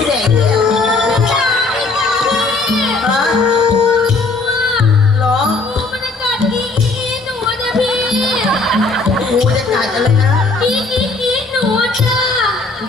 พี่แดงเนี่ยฮะเหรอมันจะกัดอีอีหนูเนี่ยพี่งูจะกัดอะไรนะอีอีอีหนูจ้า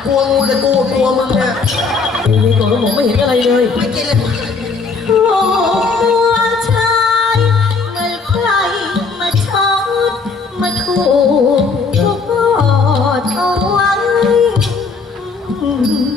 กลัวงูแต่กูกลัวมึงเนี่ยในตัวของผมไม่เห็นอะไรเลย ไม่กินเลยโอ้ตัวชายเหมือน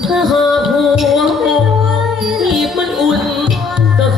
ใ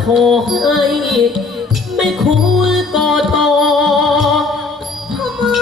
ขอให้ไม่คุยต่อต่อพอมอ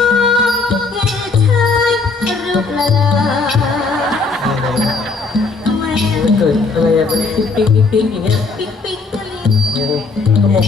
งเห็นชายรูปละลาทำไมอะมันเกิดอะไรอะมันปิ๊งปิ๊งปิ๊งปิ๊งอย่างเงี้ยปิ๊งปิ๊งทะเลโอ้โหก็บอก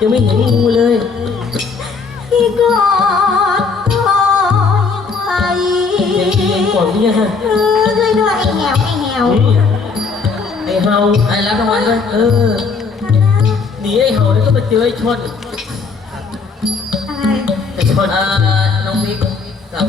ยังไม่เห็นงูเลย ที่กอดคอยใครเย็นเย็นก่อนพี่ฮะเออด้วยด้วยไอ้แหวไอ้แหวอืมไอ้เฮาไอ้รับรางวัลด้วยเออ นีไอ้เฮาแล้วก็มาเจอไอ้ชนอะไรไอ้ชนเอ่อน้องมิกกับ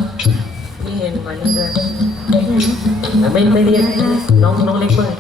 พี่เฮนมานี่ด้วยแต่ไม่ไม่เรียกน้องน้องเล็กเลย